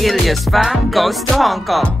Ilias Fan goes to Hong Kong.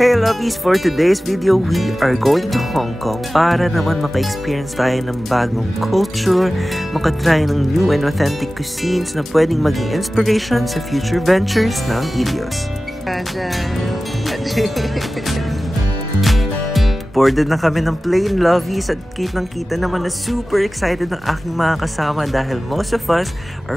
Hey lovies! For today's video, we are going to Hong Kong para naman maka-experience tayo ng bagong culture, makatry ng new and authentic cuisines na pwedeng maging inspiration sa future ventures ng Ilios. Boarded na kami ng plane, lovies, at kitang kita naman na super excited ng aking mga kasama dahil most of us are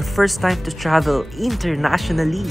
first time to travel internationally.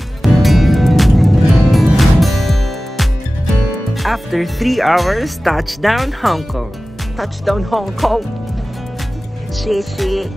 After 3 hours, touchdown Hong Kong. Touchdown Hong Kong. Shishi.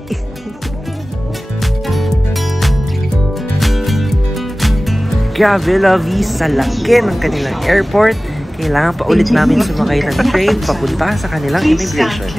Grabe, Lovey, sa laki ng kanilang airport, kailangan pa ulit namin sumakay ng train papunta sa kanilang immigration.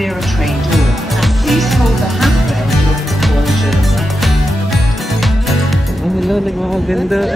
hello, nagmamaganda.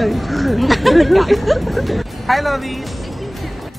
Hi, Lovies!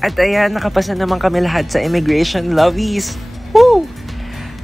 At ayan, nakapasa naman kami lahat sa immigration, Lovies! Woo!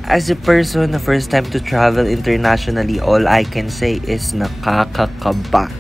As a person na first time to travel internationally, all I can say is nakakakaba.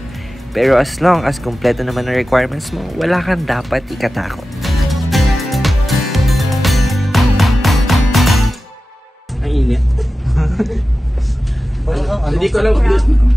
Pero as long as kumpleto naman ang requirements mo, wala kang dapat ikatakot. Ang init. Hindi ko alam,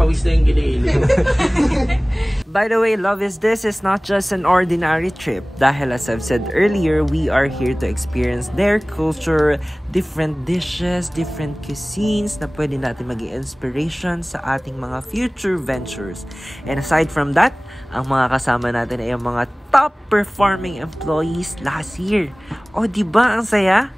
pawis na yung gili-gili. By the way, love is this is not just an ordinary trip. Dahil as I've said earlier, we are here to experience their culture, different dishes, different cuisines na pwede natin maging inspiration sa ating mga future ventures. And aside from that, ang mga kasama natin ay ang mga top performing employees last year. O, di ba ang saya?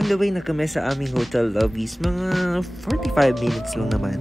On the way na kami sa aming hotel lobbies, mga 45 minutes lang naman.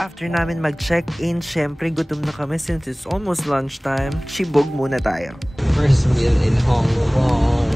After namin mag-check-in, syempre gutom na kami since it's almost lunchtime. Chibog muna tayo. First meal in Hong Kong.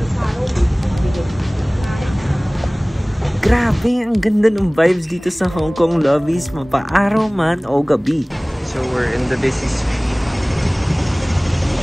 Grabe, ang ganda ng vibes dito sa Hong Kong lobbies, mapaaraw man o gabi. So we're in the busy street.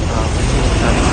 Um,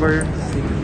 Harbor City.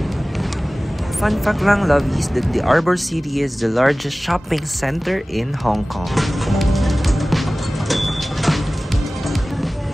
Fun fact lang, lovies, that the Arbor City is the largest shopping center in Hong Kong.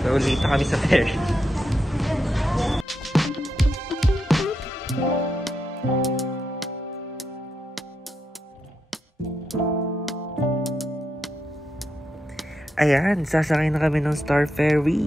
So, late kami sa ferry. Ayan, sasakay na kami ng Star Ferry.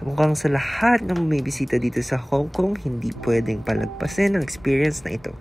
Mukhang sa lahat ng may bisita dito sa Hong Kong, hindi pwedeng palagpasin ang experience na ito.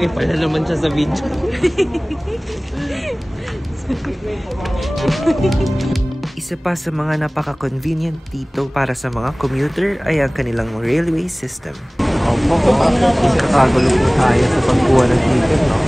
Eh, pala naman siya sa video. Isa pa sa mga napaka-convenient dito para sa mga commuter ay ang kanilang railway system. Opo, isa kagulo po tayo sa pagkuha ng ticket, no?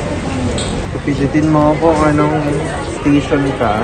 Pipitin mo ako kung anong station ka.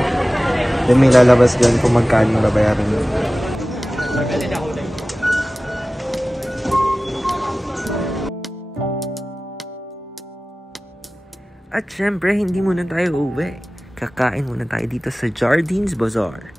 Then may lalabas dyan kung magkano babayaran mo. At syempre, hindi muna tayo uwi. Kakain muna tayo dito sa Jardines Bazaar.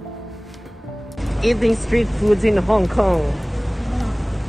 Eating street foods in Hong Kong.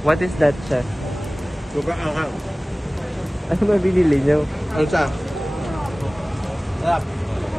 What is that, chef? Sobrang anghang. Ano ba binili niyo? Ano siya?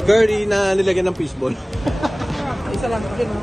Curry na nilagyan ng fishball. Isa lang, okay na.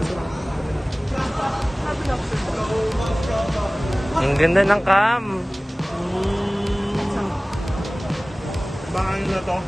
Ang ganda ng cam. Ano na to?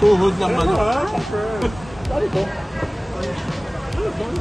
Tuhod ng manok.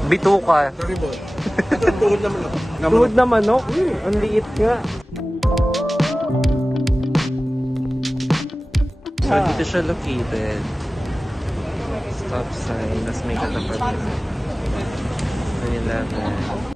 Bituka. Terrible. Ito tuhod ng manok. Na Tuhod na manok? Ang liit nga. So, dito siya located. Stop sign. Tapos may katapat yun. 11.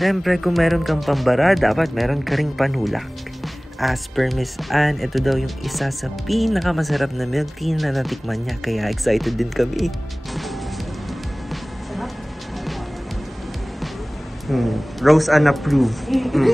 Siyempre, kung meron kang pambara, dapat meron ka ring panulak. As per Miss Anne, ito daw yung isa sa pinakamasarap na milk tea na natikman niya. Kaya excited din kami. Hmm. Rose Anne approved. Hmm.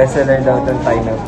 Bestseller daw itong Thai milk.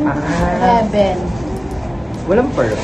Ah, Heaven. Walang pearl.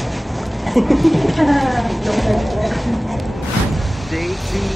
Daisy.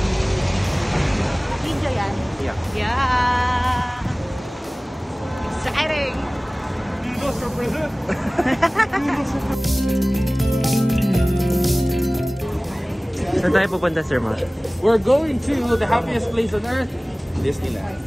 Video yan. Yeah. Yeah! Exciting! Saan tayo pupunta, Sir Mark? We're going to the happiest place on earth, Disneyland.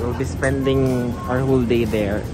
We'll be spending our whole day there.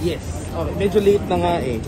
Yes. Okay, medyo late na nga eh.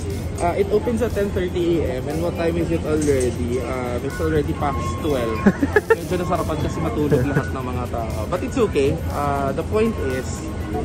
Uh, it opens at 10.30 a.m. and what time is it already? Uh, it's already past 12. medyo nasarapan kasi matulog lahat ng mga tao. But it's okay. Uh, the point is,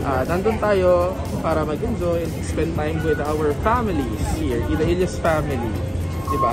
uh, nandun tayo para mag-enjoy and spend time with our families here, the Ilias family. Diba?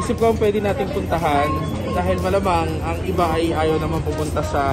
Isip ko ang pwede nating puntahan dahil malamang ang iba ay ayaw naman pupunta sa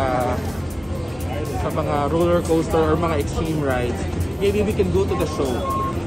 sa mga roller coaster or mga extreme rides, maybe we can go to the show.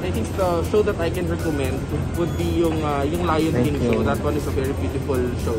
I think the show that I can recommend would be yung uh, yung Lion Thank King you. show. That one is a very beautiful show.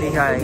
Say hi.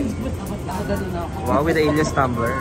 Wow, with the Alias tumbler.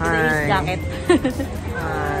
Hi. jacket. Hi. Hi.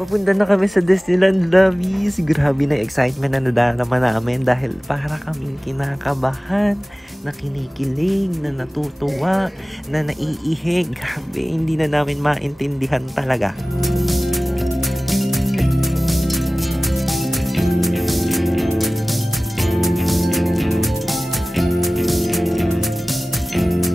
Papunta na kami sa Disneyland Lovies. Grabe na excitement na nadarama namin dahil para kaming kinakabahan, na kinikilig, na natutuwa, na naiihig. Grabe, hindi na namin maintindihan talaga.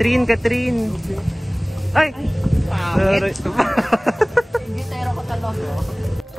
Katrin, Katrin! Ay! Sorry. Tayo ko.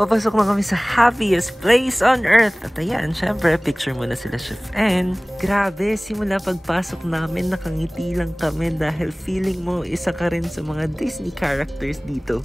Papasok na kami sa happiest place on earth. At ayan, syempre, picture muna sila Chef N. Grabe, simula pagpasok namin, nakangiti lang kami dahil feeling mo isa ka rin sa mga Disney characters dito.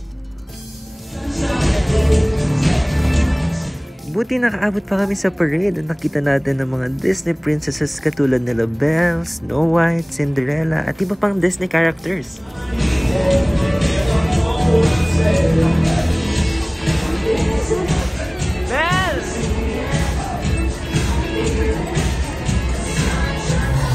Buti nakaabot pa kami sa parade at nakita natin ng mga Disney princesses katulad nila Belle, Snow White, Cinderella at iba pang Disney characters.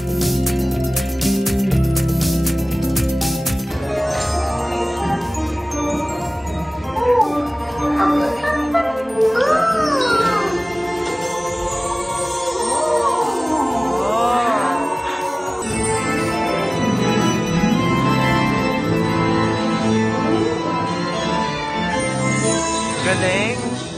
up.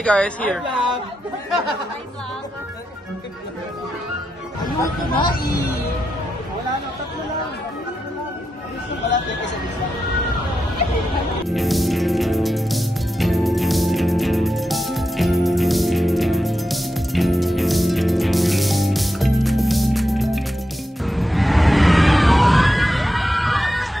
Hi guys, here.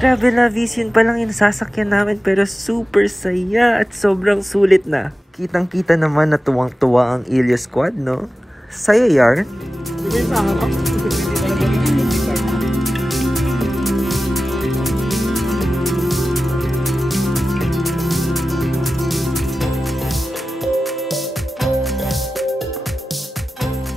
Grabe lovies, yun pa lang yung sasakyan namin pero super saya at sobrang sulit na. Kitang-kita naman na tuwang-tuwa ang Ilya Squad, no? Saya yarn.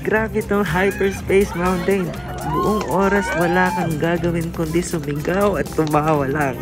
Grabe tong hyperspace mountain. Buong oras wala kang gagawin kundi sumigaw at tumawa lang.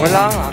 Wala nga.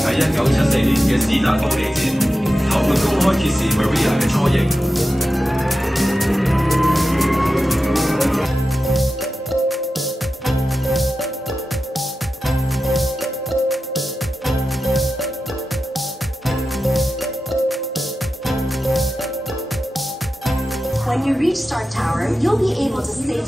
喺一九七四年嘅斯坦福地战，后半公开揭示 Maria 嘅雏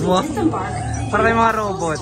disembark. Para kay mga robot.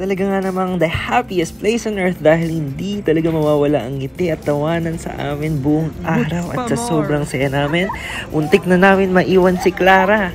Talaga nga namang the happiest place on earth dahil hindi talaga mawawala ang ngiti at tawanan sa amin buong araw at sa sobrang saya namin. Untik na namin maiwan si Clara.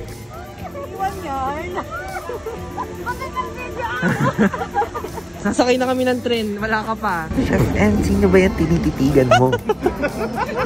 Sasakay na kami ng train, wala ka pa. Chef N, sino ba yan tinititigan mo?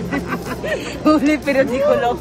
Huli pero di ko lang.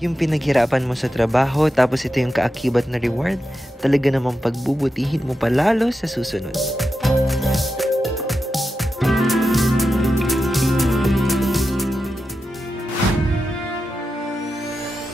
Yung pinaghirapan mo sa trabaho tapos ito yung kaakibat na reward, talaga namang pagbubutihin mo palalo sa susunod.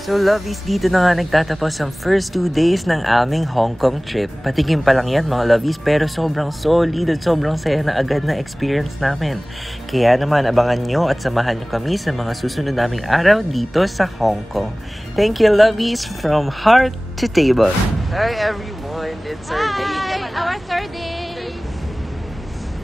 So lovies, dito na nga nagtatapos ang first two days ng aming Hong Kong trip. Patigim pa lang yan mga lovies pero sobrang solid at sobrang saya na agad na experience namin. Kaya naman abangan nyo at samahan nyo kami sa mga susunod naming araw dito sa Hong Kong. Thank you lovies from heart to table. Hi everyone, it's our day. Hi, our third day.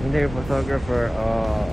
Hindi, photographer. Oh.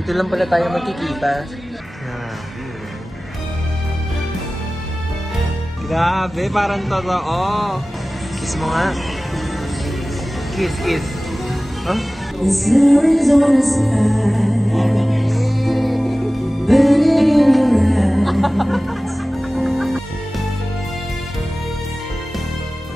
Dito lang pala tayo magkikita. Grabe, parang totoo. Kiss mo nga. Kiss, kiss. Huh?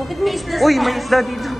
Bakit may isda Uy, may isda dito.